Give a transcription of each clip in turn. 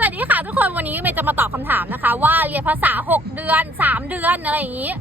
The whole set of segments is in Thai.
สวัสดีค่ะทุกคนวันนี้เมย์จะมาตอบคำถามนะคะ ว่าเรียนภาษา 6 เดือน 3 เดือนอะไรอย่างนี้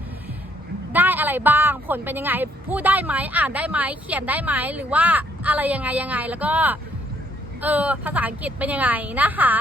ได้อะไรบ้างผลเป็นยังไงพูดได้ไหมอ่านได้ไหมเขียนได้ไหมหรือว่าอะไรยังไงยังไงแล้วก็เออภาษาอังกฤษเป็นยังไงนะคะ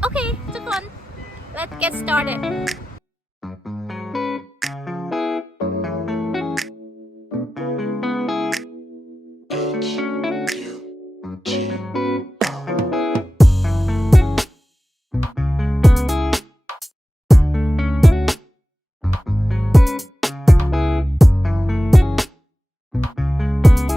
โอเค ทุกคน let's get started H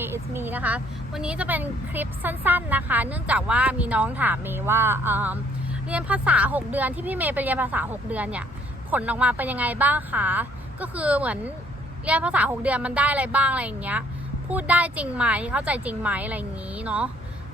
May is Me นะคะ วันนี้จะเป็นคลิปสั้นๆนะคะ เนื่องจากว่ามีน้องถามเมย์ว่าเเรียนภาษา 6 เดือนที่พี่เมย์ไปเรียนภาษา 6 เดือนเนี่ยผลออกมาเป็นยังไงบ้างคะก็คือเหมือนเรียนภาษา 6 เดือนมันได้อะไรบ้างอะไรอย่างเงี้ย พูดได้จริงไหมเข้าใจจริงไหมอะไรอย่างนี้เนาะ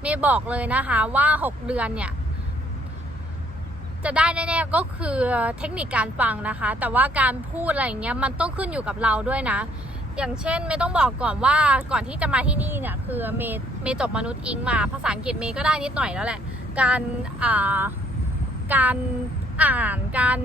เมย์บอกเลยนะคะว่า 6 เดือนเนี่ยจะได้แน่ๆก็คือเทคนิคการฟังนะคะ แต่ว่าการพูดอะไรอย่างเงี้ยมันต้องขึ้นอยู่กับเราด้วยนะ อย่างเช่นไม่ต้องบอกก่อนว่าก่อนที่จะมาที่นี่เนี่ยคือเมย์เมย์จบมนุษย์อิงมาภาษาอังกฤษเมย์ก็ได้นิดหน่อยแล้วแหละ การอ่าการอ่านการ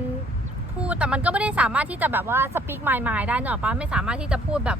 พูดแต่มันก็ไม่ได้สามารถที่จะแบบว่า speak my mind ได้เนอะปะไม่สามารถที่จะพูดแบบ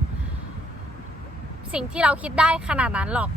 สิ่งที่เราคิดได้ขนาดนั้นหรอก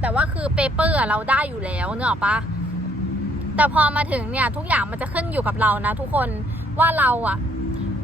แต่ว่าคือเปเปอร์เราได้อยู่แล้วเนอะปะแต่พอมาถึงเนี่ยทุกอย่างมันจะขึ้นอยู่กับเรานะทุกคนว่าเราอะ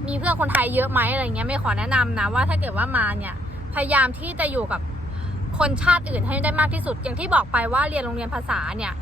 มีเพื่อนคนไทยเยอะไหมอะไรเงี้ยไม่ขอแนะนำนะว่าถ้าเกิดว่ามาเนี่ยพยายามที่จะอยู่กับคนชาติอื่นให้ได้มากที่สุด อย่างที่บอกไปว่าเรียนโรงเรียนภาษาเนี่ย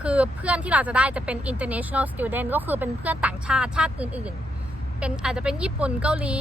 คือเพื่อนที่เราจะได้จะเป็น international student ก็คือเป็นเพื่อนต่างชาติชาติอื่น ๆ เป็นอาจจะเป็นญี่ปุ่นเกาหลี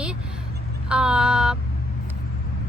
เอ่อ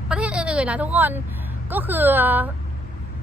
ประเทศอื่นๆนะทุกคนก็คือ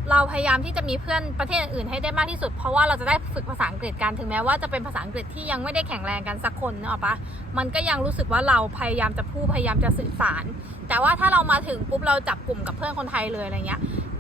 เราพยายามที่จะมีเพื่อนประเทศอื่นให้ได้มากที่สุด เพราะว่าเราจะได้ฝึกภาษาอังกฤษกันถึงแม้ว่าจะเป็นภาษาอังกฤษที่ยังไม่ได้แข็งแรงกันสักคนเนกอะปะมันก็ยังรู้สึกว่าเราพยายามจะพูดพยายามจะสื่อสาร แต่ว่าถ้าเรามาถึงปุ๊บเราจับกลุ่มกับเพื่อนคนไทยเลยอะไรเงี้ย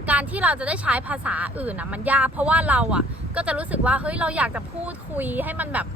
การที่เราจะได้ใช้ภาษาอื่นอะมันยากเพราะว่าเราอะก็จะรู้สึกว่าเฮ้ยเราอยากจะพูดคุยให้มันแบบ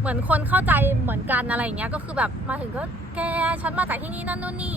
เหมือนคนเข้าใจเหมือนกันอะไรเงี้ยก็คือแบบมาถึงก็แกฉันมาจากที่นี่นั่นนู่นนี่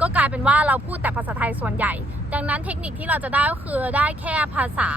ก็กลายเป็นว่าเราพูดแต่ภาษาไทยส่วนใหญ่ ดังนั้นเทคนิคที่เราจะได้ก็คือได้แค่ภาษา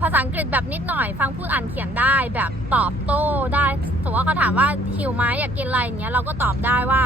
ภาษาอังกฤษแบบนิดหน่อย ฟังพูดอ่านเขียนได้แบบตอบโต้ได้สมมติว่าเขาถามว่าหิวไหมอยากกินอะไรอย่างเงี้ยเราก็ตอบได้ว่า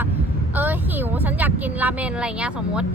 เออหิวฉันอยากกินราเมนอะไรเงี้ยสมมติ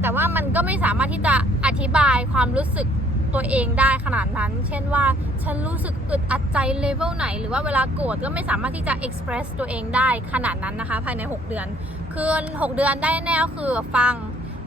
แต่ว่ามันก็ไม่สามารถที่จะอธิบายความรู้สึก ตัวเองได้ขนาดนั้น เช่นว่าฉันรู้สึกอึดอัดใจเลเวลไหน หรือว่าเวลาโกรธก็ไม่สามารถที่จะ express ตัวเองได้ขนาดนั้นนะคะ ภายใน 6 เดือน คือ 6 เดือนได้แน่คือฟัง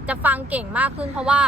จะฟังเก่งมากขึ้น เพราะว่า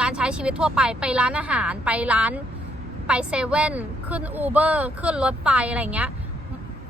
การใช้ชีวิตทั่วไปไปร้านอาหารไปร้านไปเซเว่นขึ้นอูเบอร์ขึ้นรถไฟอะไรเงี้ย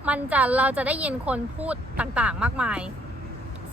มันจะเราจะได้ยินคนพูดต่างๆ มากมาย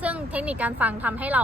ซึ่งเทคนิคการฟังทำให้เรา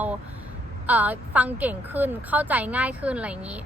ฟังเก่งขึ้นเข้าใจง่ายขึ้นอะไรอย่างนี้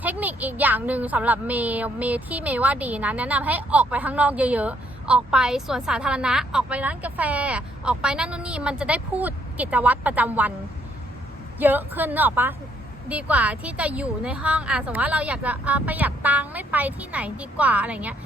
เทคนิคอีกอย่างหนึ่งสำหรับเมย์เมย์ที่เมย์ว่าดีนะแนะนำให้ออกไปข้างนอกเยอะ ๆ ออกไปสวนสาธารณะ ออกไปร้านกาแฟ ออกไปนั่นนู่นนี่มันจะได้พูดกิจวัตรประจำวัน เยอะขึ้นเนอะปะดีกว่าที่จะอยู่ในห้องอะสมมติว่าเราอยากจะะประหยัดตังค์ไม่ไปที่ไหนดีกว่าอะไรเงี้ย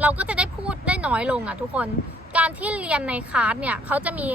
เราก็จะได้พูดได้น้อยลงอะทุกคน การที่เรียนในคลาสเนี่ยเขาจะมี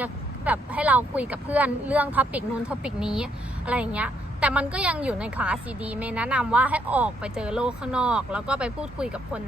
แบบให้เราคุยกับเพื่อนเรื่องท็อปิกนู้นท็อปิกนี้อะไรอย่างเงี้ย แต่มันก็ยังอยู่ในคลาสดีเมย์แนะนำว่าให้ออกไปเจอโลกข้างนอก แล้วก็ไปพูดคุยกับคน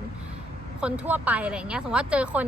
คนทั่วไปอะไรอย่างเงี้ยสมมติว่าเจอคน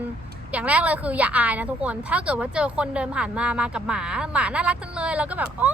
อย่างแรกเลยคืออย่าอายนะทุกคน ถ้าเกิดว่าเจอคนเดินผ่านมามากับหมาหมาน่ารักจังเลยเราก็แบบโอ้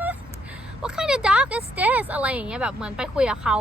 what kind of dog is this อะไรอย่างเงี้ยแบบเหมือนไปคุยกับเขา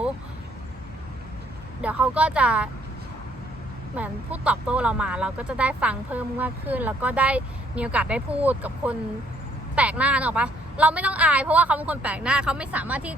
เดี๋ยวเขาก็จะเหมือนพูดตอบโต้เรามา เราก็จะได้ฟังเพิ่มมากขึ้น แล้วก็ได้มีโอกาสได้พูดกับคนแปลกหน้าเนอะปะ เราไม่ต้องอาย เพราะว่าเขาเป็นคนแปลกหน้าเขาไม่สามารถที่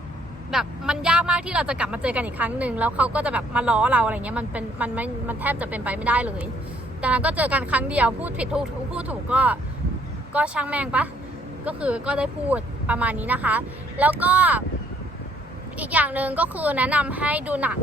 แบบมันยากมากที่เราจะกลับมาเจอกันอีกครั้งหนึ่งแล้วเขาก็จะแบบมาล้อเราอะไรเงี้ยมันเป็นมันไม่มันแทบจะเป็นไปไม่ได้เลยดังนั้นก็เจอกันครั้งเดียวพูดผิดถูกพูดถูกก็ ก็ช่างแม่งปะก็คือก็ได้พูดประมาณนี้นะคะ แล้วก็อีกอย่างหนึ่งก็คือแนะนำให้ดูหนัง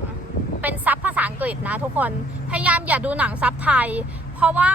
เป็นซับภาษาอังกฤษนะทุกคนพยายามอย่าดูหนังซับไทย เพราะว่า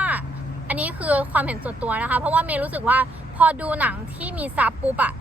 อันนี้คือความเห็นส่วนตัวนะคะ เพราะว่าเมย์รู้สึกว่า พอดูหนังที่มีซับปุ๊บอะ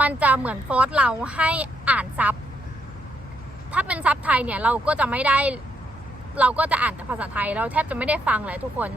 มันจะเหมือนฟอสเราให้อ่านซับถ้าเป็นซับไทยเนี่ยเราก็จะไม่ได้ เราก็จะอ่านแต่ภาษาไทย เราแทบจะไม่ได้ฟังเลยทุกคน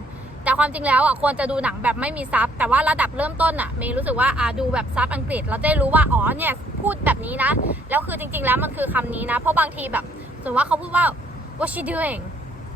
แต่ความจริงแล้วอะควรจะดูหนังแบบไม่มีซับแต่ว่าระดับเริ่มต้นอะเมย์รู้สึกว่าอ่าดูแบบซับอังกฤษ เราจะได้รู้ว่าอ๋อเนี่ยพูดแบบนี้นะ แล้วคือจริง ๆ แล้วมันคือคำนี้นะ เพราะบางทีแบบสมมติว่าเขาพูดว่า what she doing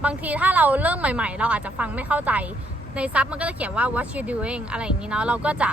บางทีถ้าเราเริ่มใหม่ ๆ เราอาจจะฟังไม่เข้าใจ ในซับมันก็จะเขียนว่า what she doing อะไรอย่างนี้เนาะเราก็จะ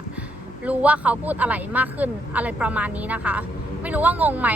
รู้ว่าเขาพูดอะไรมากขึ้นอะไรประมาณนี้นะคะ ไม่รู้ว่างงไหม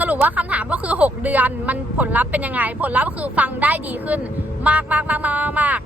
สรุปว่าคำถามก็คือ 6 เดือนมันผลลัพธ์เป็นยังไง ผลลัพธ์ก็คือฟังได้ดีขึ้น มากมากมากมากมาก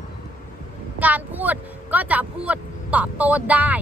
การพูดก็จะพูดตอบโต้ได้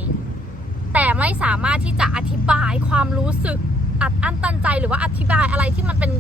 แต่ไม่สามารถที่จะอธิบายความรู้สึกอัดอั้นตันใจหรือว่าอธิบายอะไรที่มันเป็น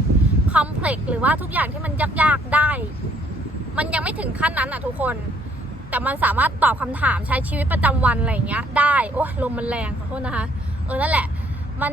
คอมเพล็กซ์หรือว่าทุกอย่างที่มันยากๆได้ มันยังไม่ถึงขั้นนั้นอะทุกคน แต่มันสามารถตอบคำถามใช้ชีวิตประจำวันอะไรอย่างเงี้ย ได้ โอ้ลมมันแรงขอโทษนะคะ เออนั่นแหละ มัน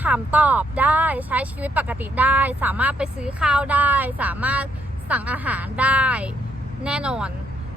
ถามตอบได้ใช้ชีวิตปกติได้ สามารถไปซื้อข้าวได้ สามารถสั่งอาหารได้ แน่นอน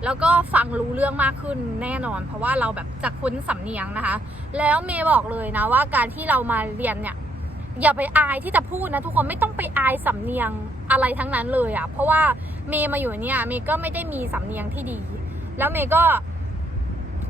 แล้วก็ฟังรู้เรื่องมากขึ้นแน่นอน เพราะว่าเราแบบจะคุ้นสำเนียงนะคะ แล้วเมย์บอกเลยนะว่าการที่เรามาเรียนเนี่ย อย่าไปอายที่จะพูดนะทุกคนไม่ต้องไปอายสำเนียงอะไรทั้งนั้นเลยอะ่ะเพราะว่าเมย์มาอยู่เนี่ยเมย์ก็ไม่ได้มีสำเนียงที่ดี แล้วเมย์ก็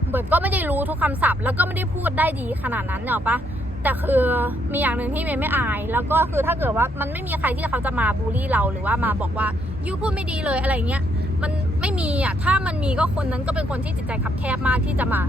เบิร์ดก็ไม่ได้รู้ทุกคำศัพท์ แล้วก็ไม่ได้พูดได้ดีขนาดนั้นเนอะปะแต่คือมีอย่างหนึ่งที่เมย์ไม่อาย แล้วก็คือถ้าเกิดว่ามันไม่มีใครที่เขาจะมาบูลลี่เราหรือว่ามาบอกว่ายูพูดไม่ดีเลยอะไรเงี้ยมันไม่มีอะถ้ามันมีก็คนนั้นก็เป็นคนที่จิตใจคับแคบมากที่จะมา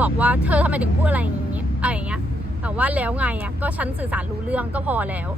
บอกว่าเธอทำไมถึงพูดอะไรอย่างนี้ยอะไรอย่างเงี้ย แต่ว่าแล้วไงอะก็ฉันสื่อสารรู้เรื่องก็พอแล้ว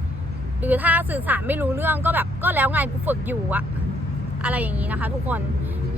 หรือถ้าสื่อสารไม่รู้เรื่องก็แบบก็แล้วไงกูฝึกอยู่อะอะไรอย่างนี้นะคะ ทุกคน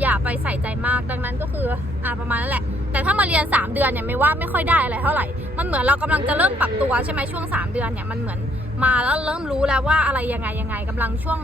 อย่าไปใส่ใจมากดังนั้นก็คืออ่าประมาณนั้นแหละ แต่ถ้ามาเรียน 3 เดือนเนี่ยไม่ว่าไม่ค่อยได้อะไรเท่าไหร่ มันเหมือนเรากำลังจะเริ่มปรับตัวใช่ไหมช่วง 3 เดือนเนี่ยมันเหมือนมาแล้วเริ่มรู้แล้วว่าอะไรยังไงยังไงกำลังช่วง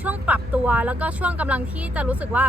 ช่วงปรับตัวแล้วก็ช่วงกำลังที่จะรู้สึกว่า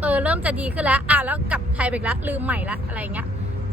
เออเริ่มจะดีขึ้นแล้วอะแล้วกลับไทยไปแล้วลืมใหม่ละอะไรเงี้ย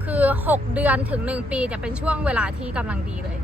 คือ 6 เดือนถึง 1 ปีจะเป็นช่วงเวลาที่กำลังดีเลย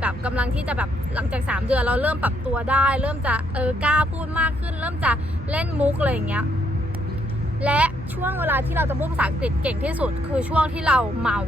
แบบกำลังที่จะแบบหลังจาก 3 เดือนเราเริ่มปรับตัวได้ เริ่มจะเออกล้าพูดมากขึ้น เริ่มจะเล่นมุกอะไรอย่างเงี้ยและช่วงเวลาที่เราจะพูดภาษาอังกฤษเก่งที่สุด คือช่วงที่เราเมา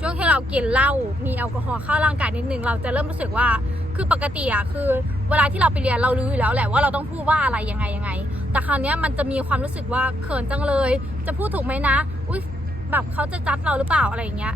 ช่วงที่เรากินเหล้ามีแอลกอฮอล์เข้าร่างกายนิดนึงเราจะเริ่มรู้สึกว่าคือปกติอะคือ เวลาที่เราไปเรียนเรารู้อยู่แล้วแหละว่าเราต้องพูดว่าอะไรยังไงยังไง แต่คราวนี้มันจะมีความรู้สึกว่าเขินจังเลย จะพูดถูกไหมนะอุ้ย แบบเขาจะจัดเราหรือเปล่าอะไรอย่างเงี้ย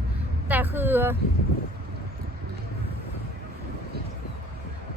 แต่คือ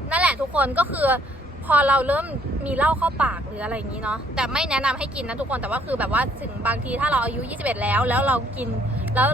นั่นแหละทุกคนก็คือ พอเราเริ่มมีเหล้าเข้าปากหรืออะไรอย่างนี้เนาะแต่ไม่แนะนำให้กินนะทุกคนแต่ว่าคือแบบว่าถึงบางทีถ้าเราอายุ 21 แล้ว แล้วเรากินแล้ว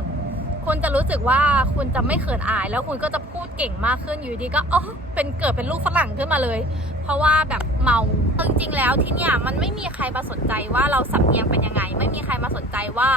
คุณจะรู้สึกว่าคุณจะไม่เขินอาย แล้วคุณก็จะพูดเก่งมากขึ้นอยู่ดีก็อ๋อเป็นเกิดเป็นลูกฝรั่งขึ้นมาเลย เพราะว่าแบบเมาจริงๆแล้วที่เนี่ยมันไม่มีใครมาสนใจว่าเราสำเนียงเป็นยังไง ไม่มีใครมาสนใจว่า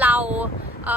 เราเ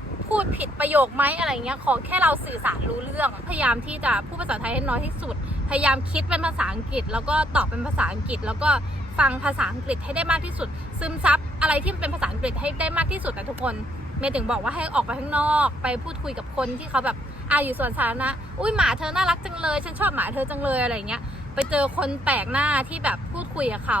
พูดผิดประโยคไหมอะไรเงี้ยขอแค่เราสื่อสารรู้เรื่อง พยายามที่จะพูดภาษาไทยให้น้อยที่สุด พยายามคิดเป็นภาษาอังกฤษ แล้วก็ตอบเป็นภาษาอังกฤษ แล้วก็ฟังภาษาอังกฤษให้ได้มากที่สุด ซึมซับอะไรที่เป็นภาษาอังกฤษให้ได้มากที่สุดแต่ทุกคนเมย์ถึงบอกว่าให้ออกไปข้างนอก ไปพูดคุยกับคนที่เขาแบบอ่าอยู่สวนสาธารณะอุ้ยหมาเธอน่ารักจังเลย ฉันชอบหมาเธอจังเลยอะไรเงี้ย ไปเจอคนแปลกหน้าที่แบบพูดคุยกับเขา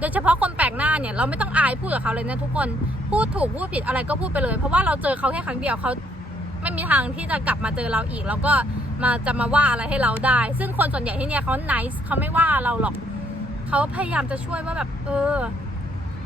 โดยเฉพาะคนแปลกหน้าเนี่ยเราไม่ต้องอายพูดกับเขาเลยนะทุกคน พูดถูกพูดผิดอะไรก็พูดไปเลย เพราะว่าเราเจอเขาแค่ครั้งเดียวเขาไม่มีทางที่จะกลับมาเจอเราอีก แล้วก็มาจะมาว่าอะไรให้เราได้ ซึ่งคนส่วนใหญ่ที่เนี่ยเขา nice เขาไม่ว่าเราหรอกเขาพยายามจะช่วยว่าแบบ เออ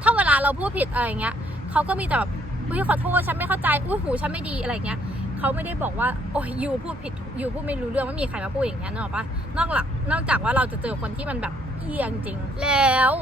ถ้าเวลาเราพูดผิดอะไรอย่างเงี้ยเขาก็มีแต่แบบอุ้ยขอโทษฉันไม่เข้าใจอุ้ยหูฉันไม่ดีอะไรเงี้ย เขาไม่ได้บอกว่าโอ้ยยูพูดผิดยูพูดไม่รู้เรื่องไม่มีใครมาพูดอย่างเงี้ยนึกออกปะนอกหลักนอกจากว่าเราจะเจอคนที่มันแบบเอียงจริง แล้ว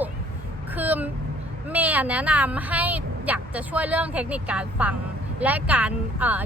คือเมย์แนะนำให้อยากจะช่วยเรื่องเทคนิคการฟังและการเอ่อ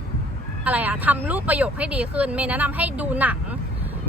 อะไรอะทำรูปประโยคให้ดีขึ้น เมย์แนะนำให้ดูหนัง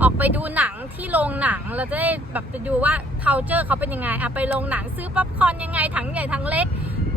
ออกไปดูหนังที่โรงหนังเราจะได้แบบไปดูว่า culture เขาเป็นยังไงอะไปโรงหนังซื้อป๊อปคอร์นยังไงถังใหญ่ถังเล็ก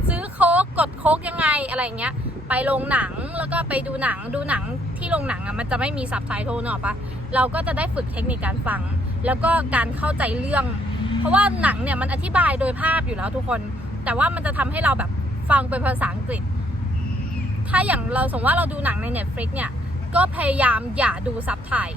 ซื้อโค้กกดโค้กยังไงอะไรอย่างเงี้ย ไปโรงหนังแล้วก็ไปดูหนังดูหนังที่โรงหนังอะมันจะไม่มีซับไตเติลเนอะปะเราก็จะได้ฝึกเทคนิคการฟัง แล้วก็การเข้าใจเรื่อง เพราะว่าหนังเนี่ยมันอธิบายโดยภาพอยู่แล้วทุกคน แต่ว่ามันจะทำให้เราแบบฟังเป็นภาษาอังกฤษ ถ้าอย่างเราสมมติว่าเราดูหนังใน Netflix เนี่ยก็พยายามอย่าดูซับไทย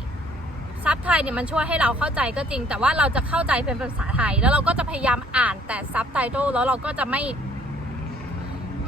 ซับไทยเนี่ยมันช่วยให้เราเข้าใจก็จริง แต่ว่าเราจะเข้าใจเป็นภาษาไทย แล้วเราก็จะพยายามอ่านแต่ซับไตเติลแล้วเราก็จะไม่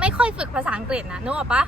ไม่ค่อยฝึกภาษาอังกฤษนะนึกออกปะ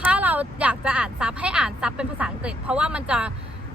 ถ้าเราอยากจะอ่านซับให้อ่านซับเป็นภาษาอังกฤษ เพราะว่ามันจะ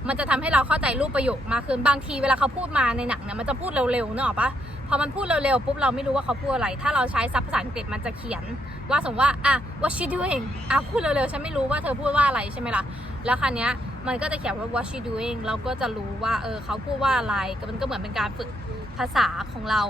มันจะทำให้เราเข้าใจรูปประโยคมากขึ้นบางทีเวลาเขาพูดมาในหนังเนี่ยมันจะพูดเร็วๆนึกออกปะพอมันพูดเร็วๆปุ๊บเราไม่รู้ว่าเขาพูดอะไร ถ้าเราใช้ซับภาษาอังกฤษมันจะเขียน ว่าสมมติว่าอะ what she doing อะพูดเร็วๆฉันไม่รู้ว่าเธอพูดว่าอะไรใช่ไหมล่ะแล้วคราวเนี้ยมันก็จะเขียนว่า what she doing เราก็จะรู้ว่าเออเขาพูดว่าอะไรมันก็เหมือนเป็นการฝึกภาษาของเรา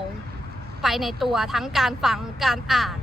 ไปในตัวทั้งการฟังการอ่าน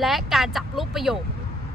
และการจับรูปประโยค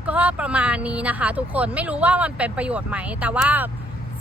ก็ประมาณนี้นะคะ ทุกคนไม่รู้ว่ามันเป็นประโยชน์ไหม แต่ว่า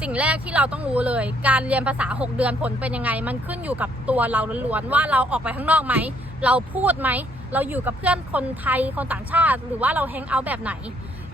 สิ่งแรกที่เราต้องรู้เลย การเรียนภาษา 6 เดือนผลเป็นยังไง มันขึ้นอยู่กับตัวเราล้วนๆว่าเราออกไปข้างนอกไหม เราพูดไหม เราอยู่กับเพื่อนคนไทยคนต่างชาติ หรือว่าเราแฮงเอาท์แบบไหน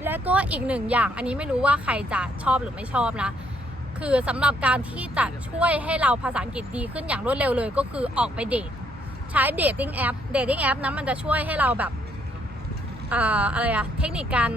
และก็อีกหนึ่งอย่าง อันนี้ไม่รู้ว่าใครจะชอบหรือไม่ชอบนะ คือสำหรับการที่จะช่วยให้เราภาษาอังกฤษดีขึ้นอย่างรวดเร็วเลย ก็คือออกไปเดทใช้เดทติ้งแอปเดทติ้งแอปนั้นมันจะช่วยให้เราแบบ อะไรอะเทคนิคการ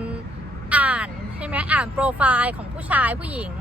อ่านใช่ไหมอ่านโปรไฟล์ของผู้ชายผู้หญิง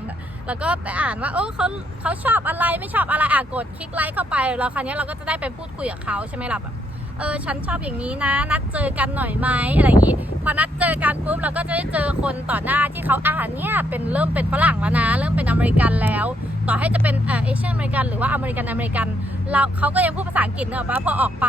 แล้วก็ไปอ่านว่าเออเขาเขาชอบอะไรไม่ชอบอะไรอะกดคลิกไลค์เข้าไปแล้วคราวนี้เราก็จะได้ไปพูดคุยกับเขาใช่ไหมล่ะแบบเออฉันชอบอย่างนี้นะ นัดเจอกันหน่อยไหมอะไรอย่างนี้ พอนัดเจอกันปุ๊บเราก็จะได้เจอคนต่อหน้าที่เขาอ่านเนี่ยเป็นเริ่มเป็นฝรั่งแล้วนะ เริ่มเป็นอเมริกันแล้ว ต่อให้จะเป็นเออเอเชียนอเมริกันหรือว่าอเมริกันอเมริกันเราเขาก็ยังพูดภาษาอังกฤษเนอะปะพอออกไป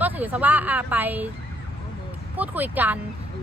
ก็ถือซะว่าอ่าไป พูดคุยกัน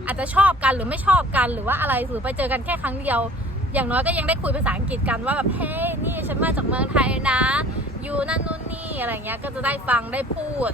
อาจจะชอบกันหรือไม่ชอบกันหรือว่าอะไรหรือไปเจอกันแค่ครั้งเดียว อย่างน้อยก็ยังได้คุยภาษาอังกฤษกันว่าแบบเฮ้ยนี่ฉันมาจากเมืองไทยนะ อยู่นั่นนู่นนี่อะไรเงี้ยก็จะได้ฟังได้พูด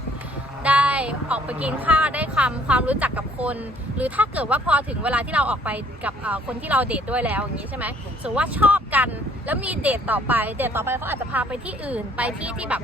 ได้ออกไปกินข้าวได้คำความรู้จักกับคน หรือถ้าเกิดว่าพอถึงเวลาที่เราออกไปกับคนที่เราเดทด้วยแล้วอย่างนี้ใช่ไหมสมมติว่าชอบกันแล้วมีเดทต่อไป เดทต่อไปเขาอาจจะพาไปที่อื่น ไปที่ที่แบบ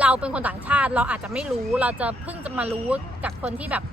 เราเป็นคนต่างชาติ เราอาจจะไม่รู้ เราจะเพิ่งจะมารู้จากคนที่แบบ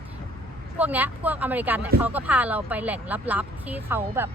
พวกเนี้ยพวกอเมริกันเนี่ยเขาก็พาเราไปแหล่งลับๆที่เขาแบบ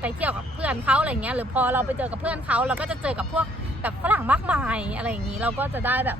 ไปเที่ยวกับเพื่อนเขาอะไรเงี้ยหรือพอเราไปเจอกับเพื่อนเขาเราก็จะเจอกับพวกแบบฝรั่งมากมายอะไรอย่างนี้เราก็จะได้แบบ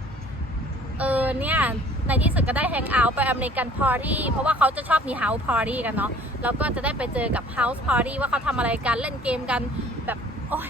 เออเนี่ยในที่สุดก็ได้แฮงเอาท์ไปอเมริกันพาร์ตี้เพราะว่าเขาจะชอบมีเฮาส์พาร์ตี้กันเนาะแล้วก็จะได้ไปเจอกับเฮาส์พาร์ตี้ว่าเขาทำอะไรกันเล่นเกมกันแบบโอ้ย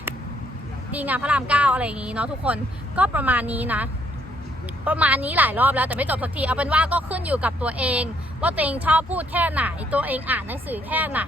ดีงามพระรามเก้าอะไรอย่างนี้เนาะทุกคนก็ประมาณนี้นะ ประมาณนี้หลายรอบแล้วแต่ไม่จบสักทีเอาเป็นว่าก็ขึ้นอยู่กับตัวเอง ว่าตัวเองชอบพูดแค่ไหน ตัวเองอ่านหนังสือแค่ไหน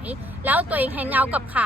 แล้วตัวเองแฮงเอาท์กับใคร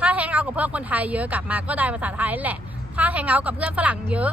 ถ้าแฮงเอาท์กับเพื่อนคนไทยเยอะกลับมาก็ได้ภาษาไทยแหละ ถ้าแฮงเอาท์กับเพื่อนฝรั่งเยอะ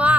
ก็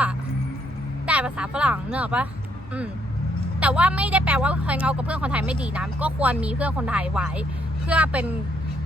ได้ภาษาฝรั่งเนอะปะอืมแต่ว่าไม่ได้แปลว่าแฮงเอาท์กับเพื่อนคนไทยไม่ดีนะก็ควรมีเพื่อนคนไทยไว้ เพื่อเป็น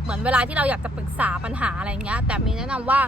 เหมือนเวลาที่เราอยากจะปรึกษาปัญหาอะไรเงี้ย แต่มีแนะนำว่า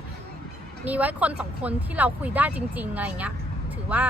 มีไว้คนสองคนที่เราคุยได้จริง ๆ อะไรเงี้ย ถือว่า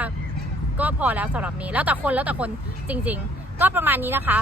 ก็พอแล้วสำหรับเมย์แล้วแต่คนแล้วแต่คนจริง ๆ ก็ประมาณนี้นะคะ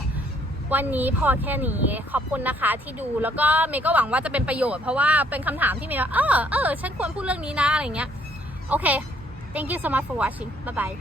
วันนี้พอแค่นี้ขอบคุณนะคะที่ดูแล้วก็เมย์ก็หวังว่าจะเป็นประโยชน์เพราะว่าเป็นคำถามที่เมย์ว่าเออเออฉันควรพูดเรื่องนี้นะอะไรเงี้ยโอเค thank you so much for watching bye bye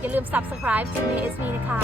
อย่าลืม subscribe to May Is Me นะคะ